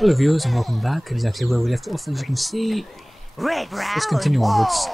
Hello viewers and welcome back, exactly where we left off as you can see. Let's continue onwards.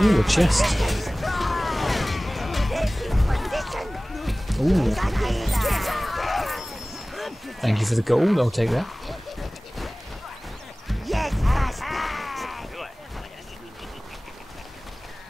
Ooh, a chest. Ooh. Thank you for the gold, I'll take that. Yes, master.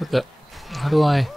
What the? How do I?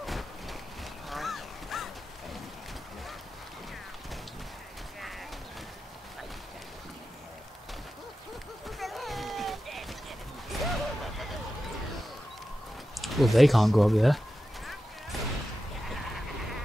Well, they can't go up there.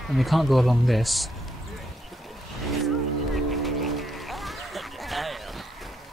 And they can't go along this.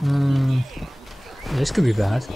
Hmm. This could be bad.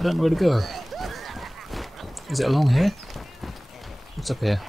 I don't know where to go. Is it along here? What's up here?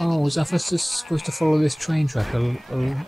Oh, was I supposed to follow this train track al al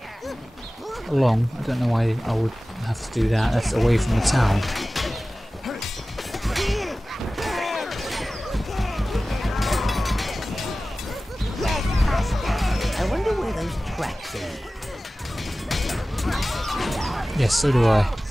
along? I don't know why I would have to do that. That's away from the town. I wonder where those tracks lead. Yes, so do I.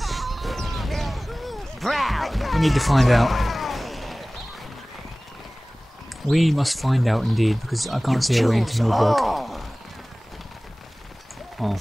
Brown. We need to find out. We must find out indeed, because I can't see a way into Nordberg. Oh.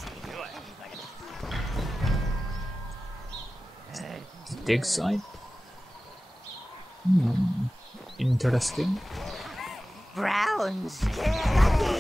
Dig site? Hmm. Interesting. Browns. I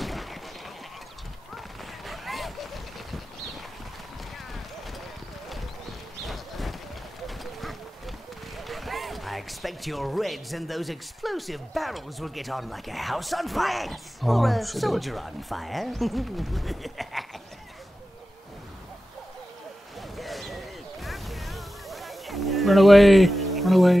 expect your Reds and those explosive barrels will get on like a house on fire. Oh, or a so they would. soldier on fire. Run away! Run away!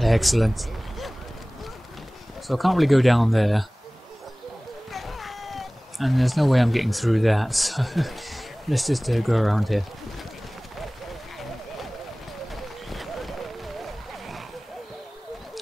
Excellent. So I can't really go down there. And there's no way I'm getting through that, so let's just uh, go around here.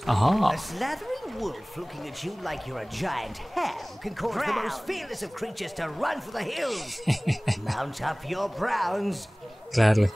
A slathering wolf looking at you like you're a giant ham can cause the most fearless of creatures to run for the hills. Mount up your browns. Gladly.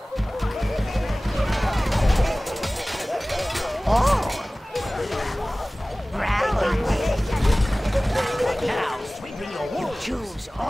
Oh. Brown. Now, sweeping your wolves. Choose oh.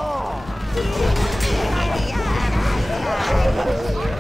all.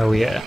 Hell yeah.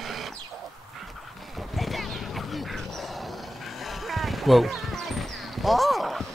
Whoa. Oh.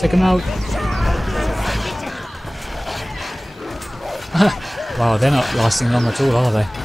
Take him out. wow, they're not lasting long at all, are they?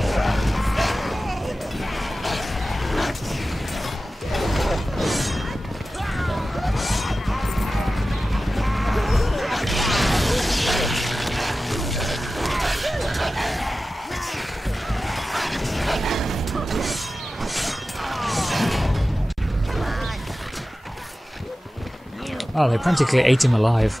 They practically ate him alive.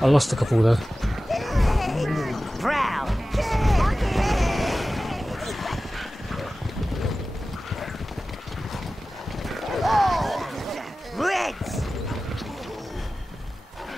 I lost a couple though.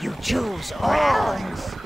You choose browns.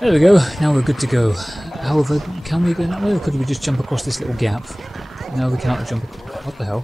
There we go, now we're good to go. However, can we go that way or could we just jump across this little gap? No, we cannot jump. What the hell?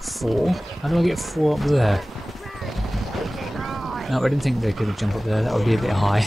Four? How do I get four up there? No, I didn't think they could jump up there, that would be a bit high,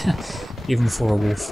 even for a wolf.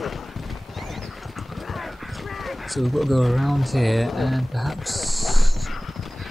So we've got to go around here and perhaps...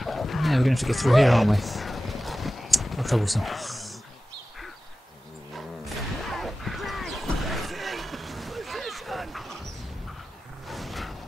Yeah, we're going to have to get through here, aren't we? How troublesome.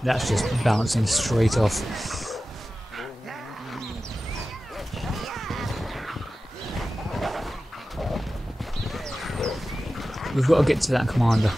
That's just bouncing straight off. We've got to get to that commander.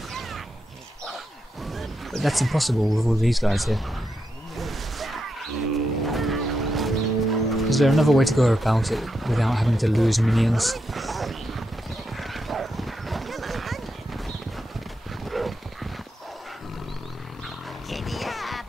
But that's impossible with all these guys here. Is there another way to go about it without having to lose minions? Giddy up.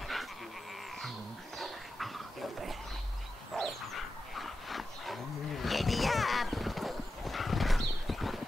Giddy up.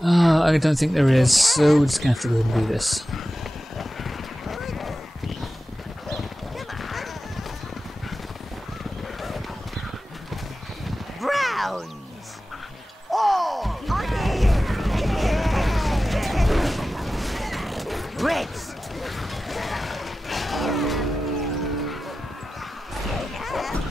Uh, I don't think there is, so we're just gonna have to go and do this.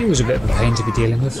He was a bit of a pain to be dealing with.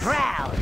Brown!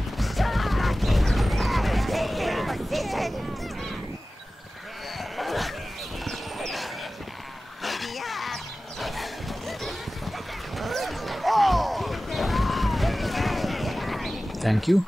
Thank you.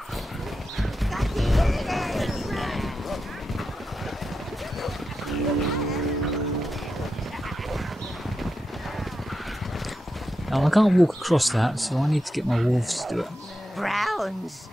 Now I can't walk across that, so I need to get my wolves to do it. Browns.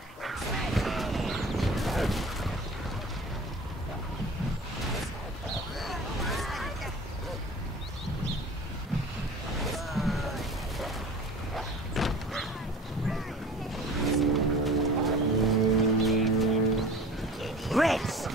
Reds!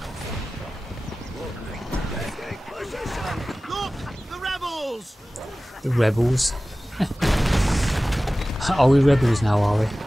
Look! The rebels! The rebels. Are we rebels now, are we?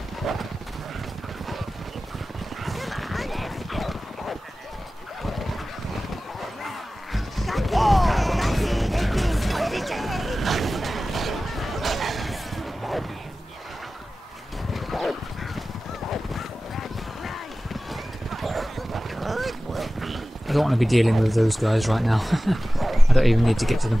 I don't want to be dealing with those guys right now. I don't even need to get to them.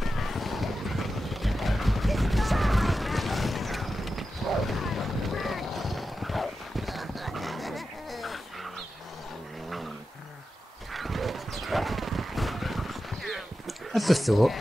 That's the thought.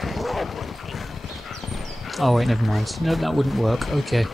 Oh wait, never mind. No, that wouldn't work. Okay.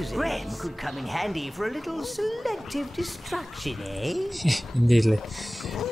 Explosives in them could come in handy for a little selective destruction, eh? Indeedly.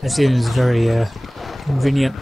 That seems very uh, convenient.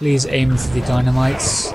Please aim for the dynamites.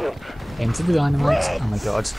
Aim for the dynamites. Oh my god.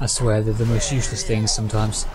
I swear they're the most useless things sometimes.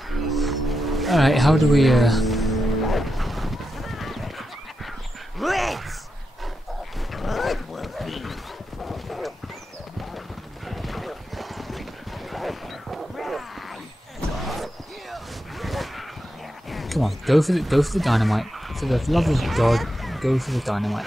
Alright, how do we uh come on, go for the go for the dynamite. For the love of God, go for the dynamite.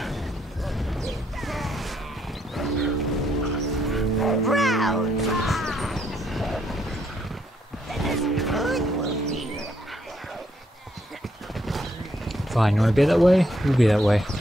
Fine, you wanna be that way? We'll be that way.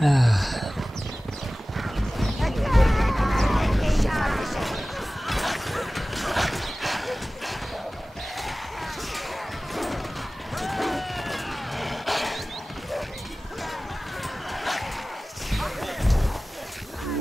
Ah,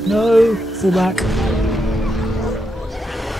no, fall back.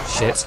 Shit.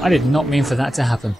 I did not mean for that to happen.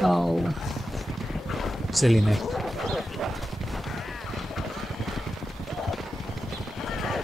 Oh. Silly me.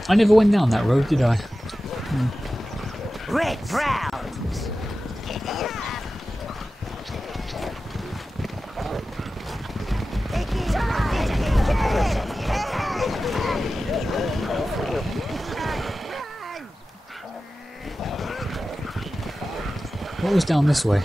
I never went down that road, did I? Hmm. Red Browns! What was down this way?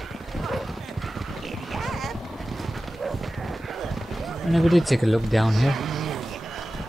I never did take a look down here.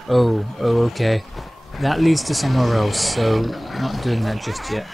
Oh, oh, okay. That leads to somewhere else, so not doing that just yet.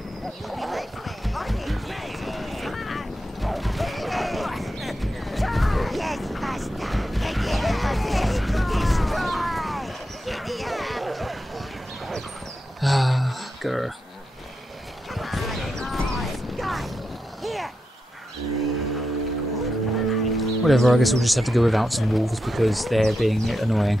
I guess we'll just have to go without some wolves because they're being annoying.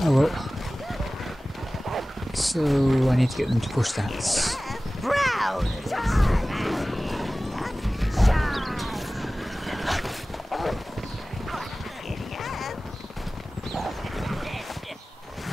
Oh well. So I need to get them to push that.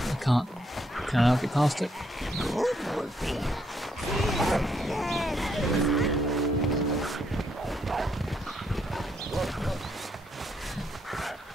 I can't. Can I not get past it?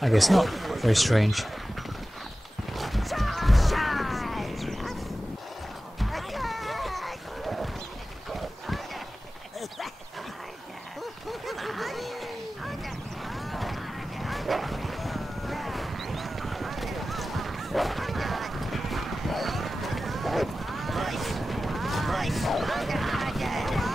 I guess not. Very strange.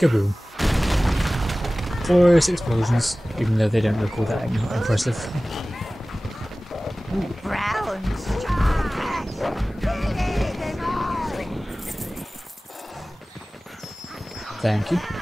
Kaboom. Glorious explosions, even though they don't look all that impressive. Browns! Thank you.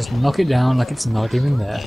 Just knock it down like it's not even there.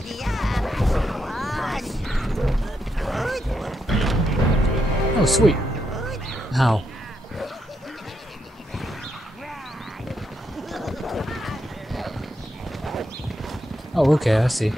Oh, sweet. How? Oh, okay, I see.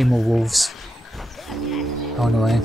Need more wolves. The way.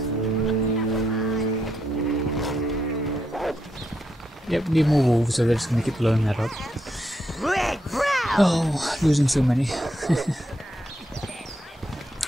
Yep, need more wolves, so they're just gonna keep blowing that up. Oh, losing so many.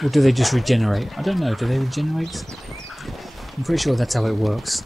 or do they just regenerate? I don't know, do they regenerate? I'm pretty sure that's how it works.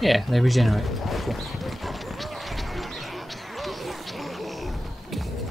Yeah, they regenerate.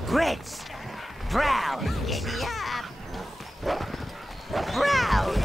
Grits. Brown. Giddy up. Growl.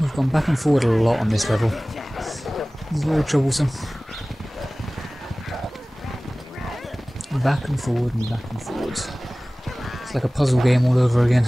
We've gone back and forward a lot on this level. It's very troublesome. Back and forward and back and forward. It's like a puzzle game all over again.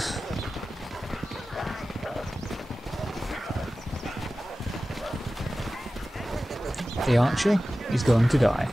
The archer is going to die.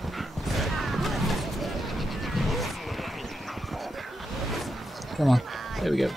Come on, there we go.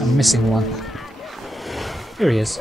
I'm missing one. Here he is.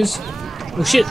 Oh shit!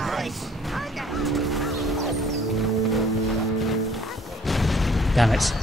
Damn it.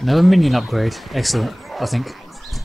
Another minion upgrade. Excellent, I think.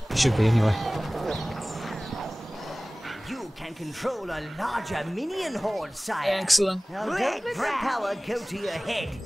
It should be anyway. You can control a larger minion horde, sire. Excellent. Now let the power go to your head.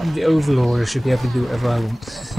I'm the overlord, I should be able to do whatever I want.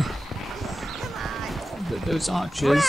but those archers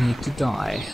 need to die.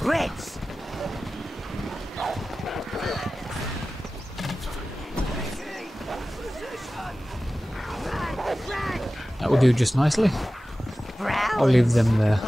Grits. That will do just nicely. I'll leave them there.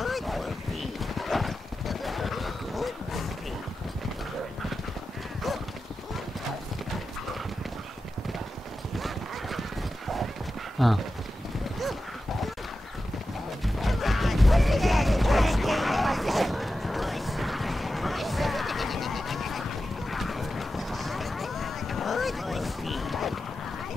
Ah.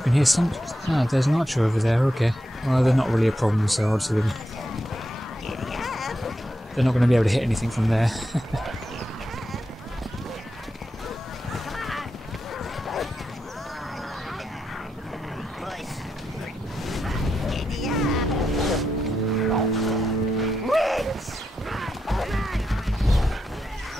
I can hear some. Ah, there's an archer over there, okay. Well, they're not really a problem, so I'll just leave them. They're not going to be able to hit anything from there.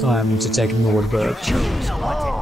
Time to take Nordberg.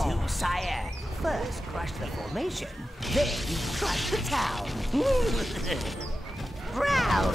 Formation. Then, crush the town. Brown.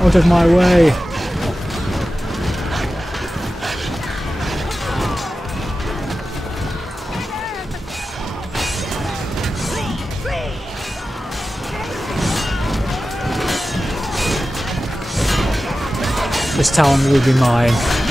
Out of my way! This town will be mine.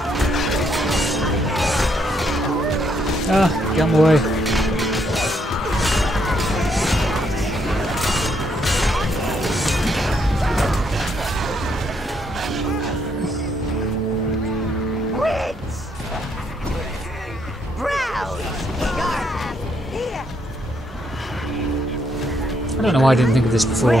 I didn't think of this before. I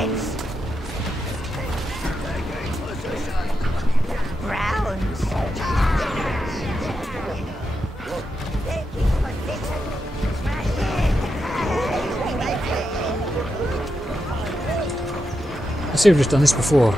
should have just done this before.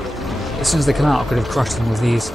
As soon as they come out, I could have crushed them with these.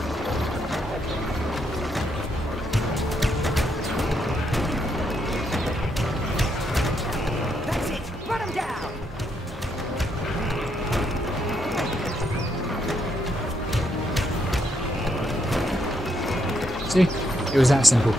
It was that simple.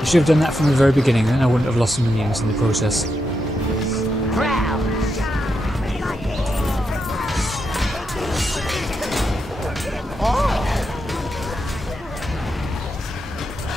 You should have done that from the very beginning, then I wouldn't have lost some minions in the process.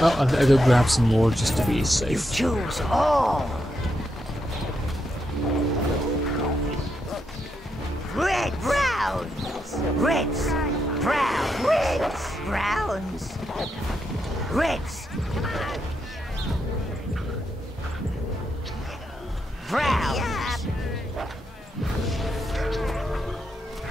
Well, I'd better go grab some more just to be safe. Choose all. Red. Browns. Reds. Brown. Reds. Browns. Reds. Brown.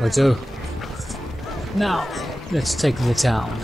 Righto. Now, let's take the town.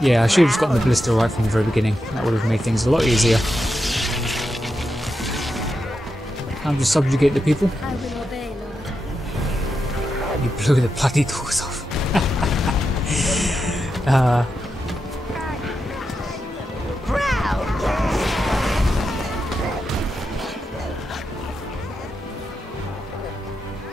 Yeah, I should have just gotten the blister right from the very beginning. That would have made things a lot easier. Time to subjugate the people. I will obey, Lord. You blew the bloody doors off. uh.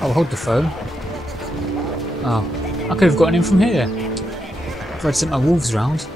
I'll hold the phone. Oh, I could have gotten in from here. If I'd sent my wolves round.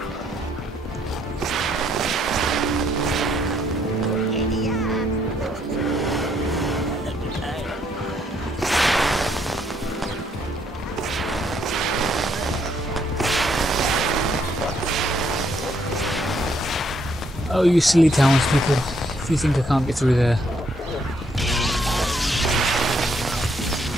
Oh, you silly townspeople. If you think I can't get through there.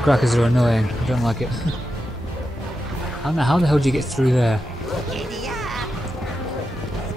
Firecrackers are annoying. I don't like it. how, the, how the hell do you get through there?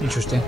Interesting.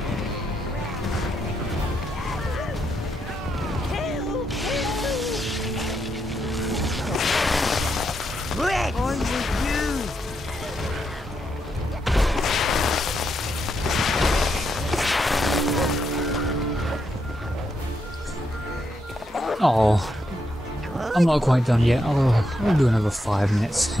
I'm not quite done yet. I'll, I'll do another five minutes.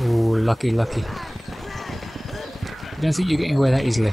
Ooh, lucky, lucky. I don't think you're getting away that easily.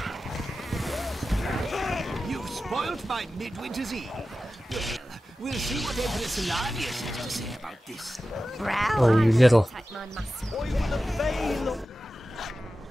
Oh, you little. Take my.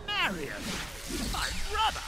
Marion, my brother,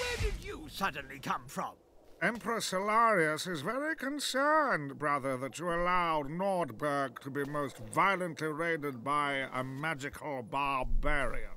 where did you suddenly come from? Emperor Solarius is very concerned, brother, that you allowed Nordberg to be most violently raided by a magical barbarian.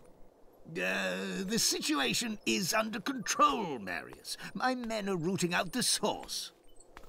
Uh, the situation is under control, Marius. My men are rooting out the source.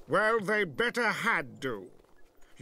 Well, they better had do.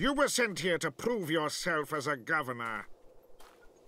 You were sent here to prove yourself as a governor.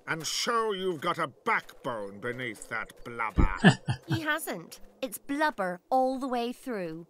And show you've got a backbone beneath that blubber. He hasn't. It's blubber all the way through.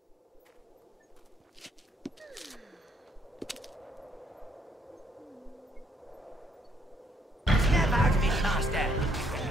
Snap out of it, master.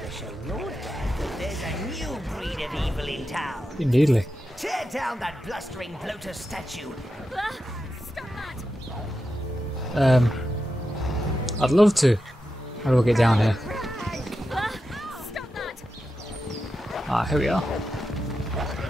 To show that there's a new breed of evil in town. Indeedly. Tear down that blustering bloater statue. Ah! Um, I'd love to. How do I get down here? Ah! Ah, here we are.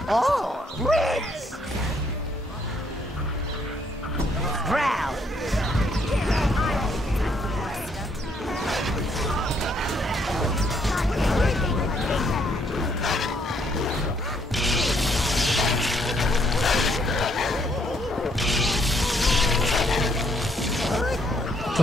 Oh,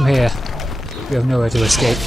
Come here. We have nowhere to escape.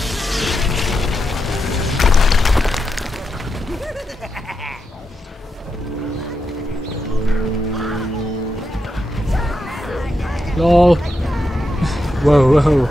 LOL. whoa, whoa.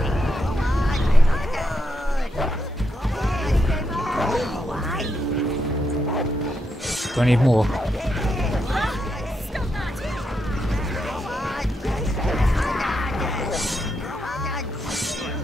Do I need more?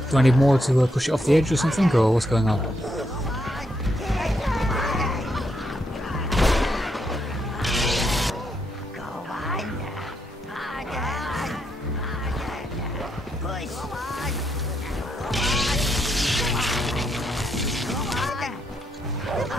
Do I need more to uh, push it off the edge or something, or what's going on?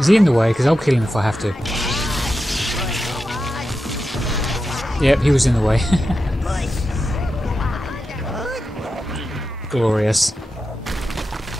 Is he in the way? Because I'll kill him if I have to. Yep, he was in the way. Glorious.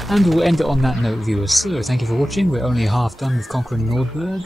And we'll end it on that note, viewers. So, thank you for watching. We're only half done with conquering Nordberg.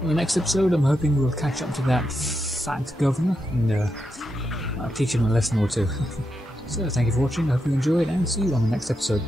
In the next episode, I'm hoping we'll catch up to that fat governor and uh, teach him a lesson or two. so, thank you for watching. I hope you enjoyed, and see you on the next episode.